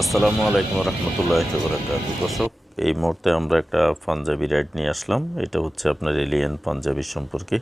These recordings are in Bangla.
আসসালামু আলাইকুম রহমতুল্লাহ বরাকাত দর্শক, এই মুহূর্তে আমরা একটা পাঞ্জাবি রাইড নিয়ে আসলাম। এটা হচ্ছে আপনার এলিয়েন পাঞ্জাবি সম্পর্কে।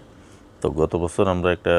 তো গত বছর আমরা একটা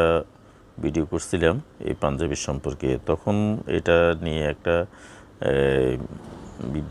ভিডিও করছিলাম এই পাঞ্জাবি সম্পর্কে। তখন এটা নিয়ে একটা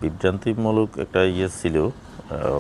বিভ্রান্তিমূলক একটা ইয়ে ছিল।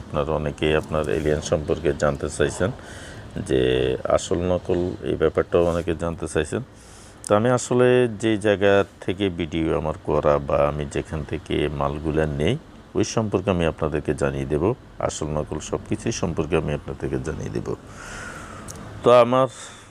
আপনার অনেকে আপনার এলিয়েন সম্পর্কে জানতে চাইছেন যে আসল নকল এই ব্যাপারটাও অনেকে জানতে চাইছেন। তো আমি আসলে যে জায়গা থেকে ভিডিও আমার করা বা আমি যেখান থেকে মালগুলো নেই ওই সম্পর্কে আমি আপনাদেরকে জানিয়ে দেব। আসল নকল সব কিছুই সম্পর্কে আমি আপনাদেরকে জানিয়ে দেব। তো আমার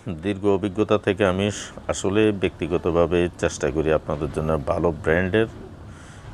দীর্ঘ অভিজ্ঞতা থেকে আমি আসলে ব্যক্তিগতভাবে চেষ্টা করি আপনাদের জন্য ভালো ব্র্যান্ডের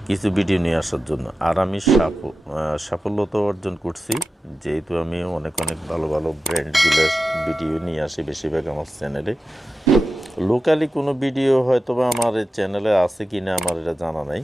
কিছু ভিডিও নিয়ে আসার জন্য। আর আমি সাফ- আহ, সাফল্য তো অর্জন করছি যেহেতু আমি অনেক অনেক ভালো ভালো ব্র্যান্ডগুলোর ভিডিও নিয়ে আসি বেশিরভাগ আমার চ্যানেলে। লোকালি কোনো ভিডিও হয়তো বা আমার চ্যানেলে আছে কি না আমার এটা জানা নাই।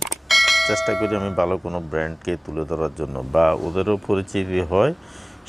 চেষ্টা করি আমি ভালো কোনো ব্র্যান্ডকে তুলে ধরার জন্য বা ওদেরও পরিচিতি হয়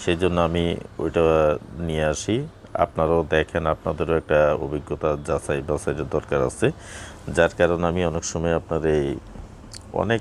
সেই জন্য আমি ওইটা নিয়ে আসি। আপনারাও দেখেন, আপনাদেরও একটা অভিজ্ঞতা যাচাই বাছাইয়ের দরকার আছে। যার কারণে আমি অনেক সময় আপনার এই অনেক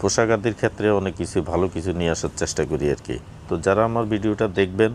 পোশাক আদির ক্ষেত্রে অনেক কিছু, ভালো কিছু নিয়ে আসার চেষ্টা করি আর কি। তো যারা আমার ভিডিওটা দেখবেন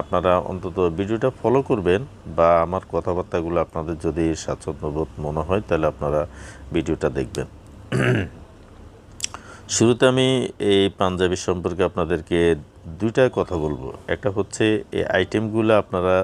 আপনারা অন্তত ভিডিওটা ফলো করবেন বা আমার কথাবার্তাগুলো আপনাদের যদি স্বাচ্ছন্দ্যবোধ মনে হয়, তাহলে আপনারা ভিডিওটা দেখবেন। শুরুতে আমি এই পাঞ্জাবি সম্পর্কে আপনাদেরকে দুইটা কথা বলব। একটা হচ্ছে, এই আইটেমগুলো আপনারা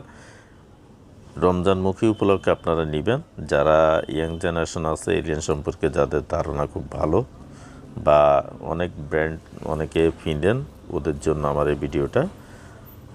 রমজানমুখী উপলক্ষে আপনারা নেবেন। যারা ইয়াং জেনারেশন আছে এলিয়ান সম্পর্কে যাদের ধারণা খুব ভালো বা অনেক ব্র্যান্ড অনেকে ফিনেন, ওদের জন্য আমার এই ভিডিওটা।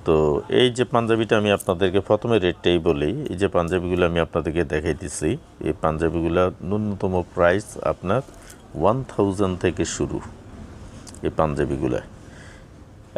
তো এই যে পাঞ্জাবিটা আমি আপনাদেরকে প্রথমে রেটটাই বলি, এই যে পাঞ্জাবিগুলো আমি আপনাদেরকে দেখাইতেছি, এই পাঞ্জাবিগুলো ন্যূনতম প্রাইস আপনার ওয়ান থেকে শুরু, এই পাঞ্জাবিগুলো।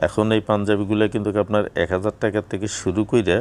এখন এই পাঞ্জাবিগুলো কিন্তু আপনার এক হাজার টাকা থেকে শুরু করে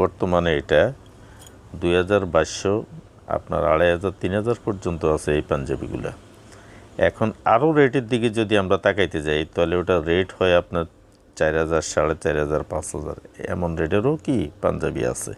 বর্তমানে এটা দুই হাজার বাইশশো, আপনার আড়াই হাজার, তিন হাজার পর্যন্ত আছে এই পাঞ্জাবিগুলো। এখন আরও রেটের দিকে যদি আমরা তাকাইতে যাই, তাহলে ওটা রেট হয় আপনার চার হাজার, সাড়ে চার হাজার, পাঁচ হাজার। এমন রেটেরও কি পাঞ্জাবি আছে?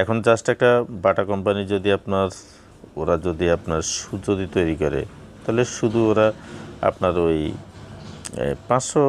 এখন জাস্ট একটা বাটা কোম্পানি যদি আপনার, ওরা যদি আপনার শু যদি তৈরি করে, তাহলে শুধু ওরা আপনার ওই পাঁচশো,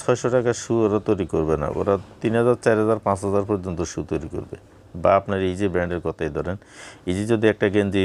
ছয়শো টাকা শু ওরা তৈরি করবে না। ওরা তিন হাজার, চার হাজার, পাঁচ হাজার পর্যন্ত শু তৈরি করবে। বা আপনার এই যে ব্র্যান্ডের কথাই ধরেন, এই যে যদি একটা গেঞ্জি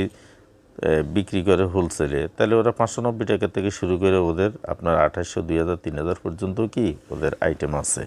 বিক্রি করে হোলসেলে তাহলে ওরা পাঁচশো নব্বই টাকা থেকে শুরু করে ওদের আপনার আঠাশশো, দুই হাজার, তিন হাজার পর্যন্ত কি ওদের আইটেম আছে।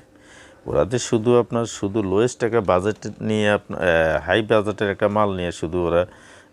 ওরা যে শুধু আপনার, শুধু লোয়েস্ট টাকা বাজেট নিয়ে আপনার হাই বাজেটের একটা মাল নিয়ে শুধু ওরা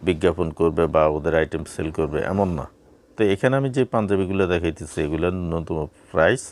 বিজ্ঞাপন করবে বা ওদের আইটেম সেল করবে, এমন না। তো এখানে আমি যে পাঞ্জাবিগুলো দেখাইতেছি এগুলোর ন্যূনতম প্রাইস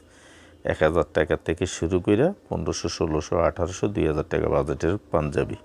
এক হাজার টাকা থেকে শুরু করে পনেরোশো, ষোলোশো, আঠারোশো, দুই হাজার টাকা বাজেটের পাঞ্জাবি।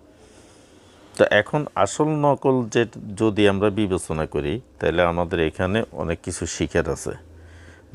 তো এখন আসল নকল যে যদি আমরা বিবেচনা করি, তাহলে আমাদের এখানে অনেক কিছু শিখার আছে।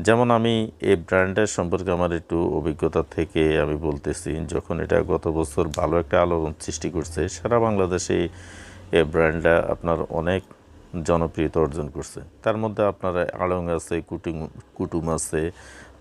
যেমন আমি এই ব্র্যান্ডের সম্পর্কে আমার একটু অভিজ্ঞতা থেকে আমি বলতেছি, যখন এটা গত বছর ভালো একটা আলোড়ন সৃষ্টি করছে, সারা বাংলাদেশে এই ব্র্যান্ডটা আপনার অনেক জনপ্রিয়তা অর্জন করছে। তার মধ্যে আপনার আড়ং আছে, কুটুম কুটুম আছে,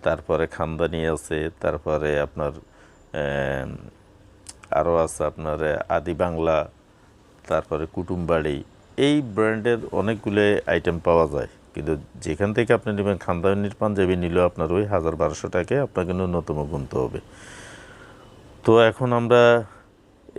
তারপরে খানদানি আছে, তারপরে আপনার আরও আছে আপনার, আদি বাংলা তারপরে কুটুমবাড়ি, এই ব্র্যান্ডের অনেকগুলো আইটেম পাওয়া যায়। কিন্তু যেখান থেকে আপনি নেবেন খানদানির পাঞ্জাবি নিলেও আপনার ওই হাজার বারোশো টাকায় আপনাকে ন্যূনতম গুনতে হবে। তো এখন আমরা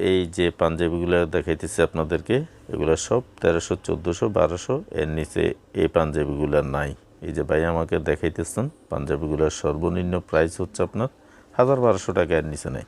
এই যে পাঞ্জাবিগুলো দেখাইতেছি আপনাদেরকে, এগুলো সব তেরোশো, চোদ্দোশো, বারোশো, এর নিচে এই পাঞ্জাবিগুলো নাই। এই যে ভাই আমাকে দেখাইতেছেন, পাঞ্জাবিগুলোর সর্বনিম্ন প্রাইস হচ্ছে আপনার হাজার বারোশো টাকা এর নিচে নেই।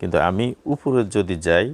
কিন্তু আমি উপরে যদি যাই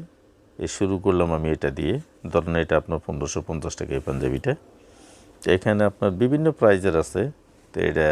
এ শুরু করলাম আমি এটা দিয়ে। ধরেন এটা আপনার পনেরোশো পঞ্চাশ টাকা এই পাঞ্জাবিটা। তো এখানে আপনার বিভিন্ন প্রাইজের আছে। তো এটা,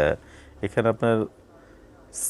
এখানে আপনার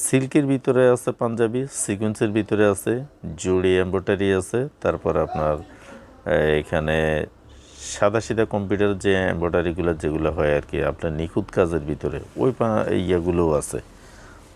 সিল্কের ভিতরে আছে পাঞ্জাবি সিকুয়েন্সের ভিতরে আছে, জুড়ি এম্ব্রয়ডারি আছে, তারপর আপনার এখানে সাদা সিধা কম্পিউটার যে এম্ব্রয়ডারিগুলো যেগুলো হয় আর কি, আপনার নিখুঁত কাজের ভিতরে, ওই ইয়েগুলোও আছে।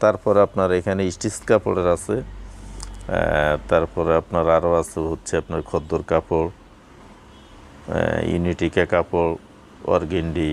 তারপর আপনার এখানে স্টিচ কাপড়ের আছে। তারপরে আপনার আরও আছে হচ্ছে আপনার খদ্দর কাপড় ইউনিটিকা কাপড়, অর্গেন্ডি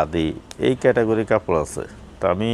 আদি, এই ক্যাটাগরি কাপড় আছে। তা আমি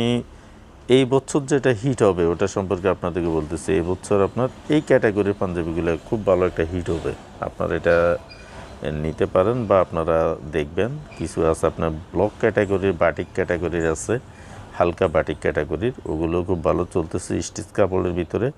এই বছর যেটা হিট হবে, ওটা সম্পর্কে আপনাদেরকে বলতেছি, এই বছর আপনার এই ক্যাটাগরির পাঞ্জাবিগুলো খুব ভালো একটা হিট হবে। আপনার এটা নিতে পারেন বা আপনারা দেখবেন, কিছু আছে আপনার ব্লক ক্যাটাগরির বাটিক ক্যাটাগরির আছে। হালকা বাটিক ক্যাটাগরির ওগুলো খুব ভালো চলতেছে স্টিচ কাপড়ের ভিতরে।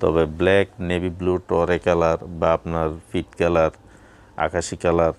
তবে ব্ল্যাক, নেভি ব্লু, টরে কালার বা আপনার ফিট কালার, আকাশি কালার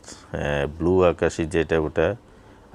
ব্লু আকাশি যেটা ওটা,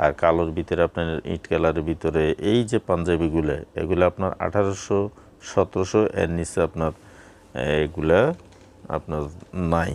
আর কালোর ভিতরে আপনার ইট কালারের ভিতরে, এই যে পাঞ্জাবিগুলো, এগুলো আপনার আঠারোশো, সতেরোশো, এর নিচে আপনার এগুলা আপনার নাই।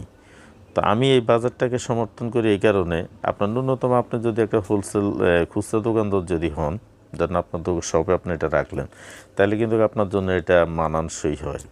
তো আমি এই বাজারটাকে সমর্থন করি এই কারণে। আপনার ন্যূনতম আপনি যদি একটা হোলসেল খুচরা দোকানদার যদি হন ধরেন আপনার তো শপে আপনি এটা রাখলেন। তাহলে কিন্তু আপনার জন্য এটা মানানসই হয়।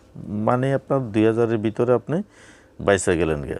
মানে আপনার দুই হাজারের ভিতরে আপনি বাইসা গেলেন গে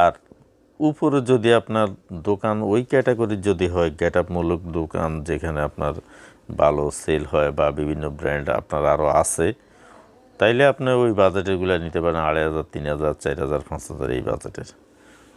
আর উপরে যদি আপনার দোকান ওই ক্যাটাগরির যদি হয় গেট আপমূলক দোকান যেখানে আপনার ভালো সেল হয় বা বিভিন্ন ব্র্যান্ড আপনার আরও আছে, তাইলে আপনি ওই বাজেটেরগুলো নিতে পারেন আড়াই হাজার, তিন হাজার, চার হাজার, পাঁচ হাজার এই বাজেটের।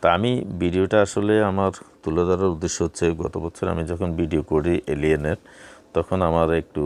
তা আমি ভিডিওটা আসলে আমার তুলে ধরার উদ্দেশ্য হচ্ছে, গত বছর আমি যখন ভিডিও করি এলিয়েনের তখন আমার একটু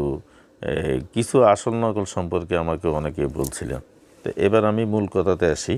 কিছু আসল নকল সম্পর্কে আমাকে অনেকে বলছিলেন। তো এবার আমি মূল কথাতে আসি।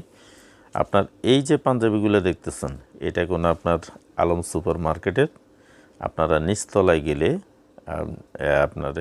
আপনার এই যে পাঞ্জাবিগুলো দেখতেছেন, এটা কোনো আপনার আলম সুপার মার্কেটের আপনারা নিচতলায় গেলে আপনার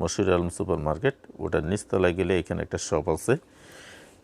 মশুর আলম সুপার মার্কেট ওটার নিচতলায় গেলে এখানে একটা শপ আছে।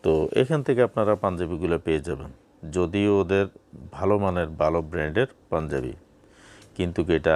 তো এখান থেকে আপনারা পাঞ্জাবিগুলো পেয়ে যাবেন। যদিও ওদের ভালো মানের, ভালো ব্র্যান্ডের পাঞ্জাবি। কিন্তু এটা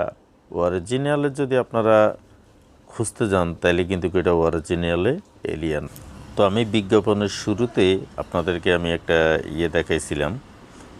অরিজিনালে যদি আপনারা খুঁজতে যান তাহলে কিন্তু এটা অরিজিনালে এলিয়ান তো আমি বিজ্ঞাপনের শুরুতে আপনাদেরকে আমি একটা ইয়ে দেখাইছিলাম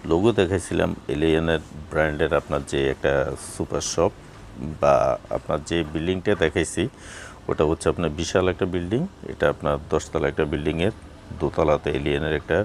লোগো দেখাইছিলাম এলিয়ানের ব্র্যান্ডের আপনার যে একটা সুপার শপ বা আপনার যে বিল্ডিংটা দেখাইছি, ওটা হচ্ছে আপনার বিশাল একটা বিল্ডিং এটা আপনার দশতলা একটা বিল্ডিংয়ের দোতলাতে এলিয়ানের একটা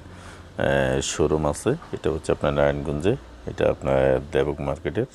শোরুম আছে। এটা হচ্ছে আপনার নারায়ণগঞ্জে। এটা আপনার দেবক মার্কেটের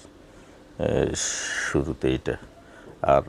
শুরুতে এটা। আর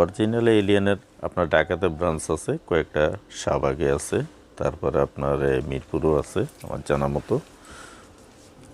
অরিজিনাল এলিয়ানের আপনার ঢাকাতে ব্রাঞ্চ আছে, কয়েকটা শাহবাগে আছে, তারপরে আপনার মিরপুরও আছে, আমার জানা মতো।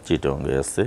চিটঙ্গে আছে।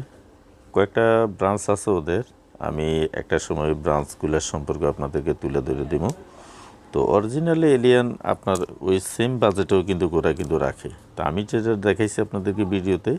কয়েকটা ব্রাঞ্চ আছে ওদের। আমি একটা সময় ব্রাঞ্চগুলোর সম্পর্কে আপনাদেরকে তুলে ধরে দিব। তো অরিজিনালি এলিয়ান আপনার ওই সেম বাজেটেও কিন্তু ওরা কিন্তু রাখে। তো আমি যেটা দেখাইছি আপনাদেরকে ভিডিওতে,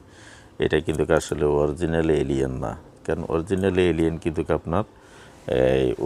এটা কিন্তু আসলে অরিজিনালি এলিয়ান না। কারণ অরিজিনালি এলিয়ান কিন্তু আপনার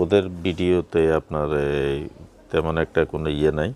ওদের ভিডিওতে আপনার তেমন একটা কোনো ইয়ে নাই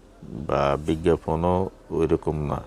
বা বিজ্ঞাপনও ওই রকম না।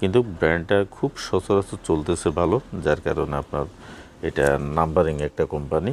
কিন্তু ব্র্যান্ডটা খুব সচরাচর চলতেছে ভালো, যার কারণে আপনার এটা নাম্বারিং একটা কোম্পানি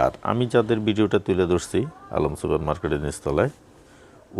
আর আমি যাদের ভিডিওটা তুলে ধরছি, আলম সুপার মার্কেটের নিচতলায়,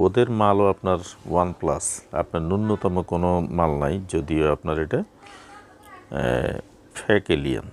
ওদের মালও আপনার ওয়ান প্লাস আপনার ন্যূনতম কোনো মাল নাই, যদিও আপনার এটা ফ্যাক এলিয়ান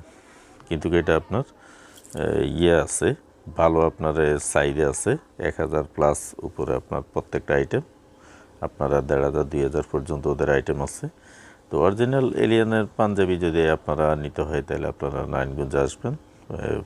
কিন্তু এটা আপনার ইয়ে আছে, ভালো আপনার সাইডে আছে, এক হাজার প্লাস উপরে আপনার প্রত্যেকটা আইটেম আপনারা দেড় হাজার, দুই হাজার পর্যন্ত ওদের আইটেম আছে। তো অরিজিনাল এলিয়ানের পাঞ্জাবি যদি আপনারা নিতে হয়, তাহলে আপনারা নারায়ণগঞ্জে আসবেন।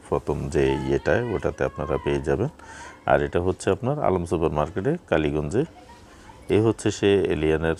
প্রথম যে ইয়েটায় ওটাতে আপনারা পেয়ে যাবেন। আর এটা হচ্ছে আপনার আলম সুপার মার্কেটে কালীগঞ্জে। এ হচ্ছে সে এলিয়ানের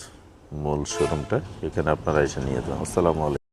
মূল শোরুমটা। এখানে আপনারা এসে নিয়ে যান। আসসালামু আলাইকুম।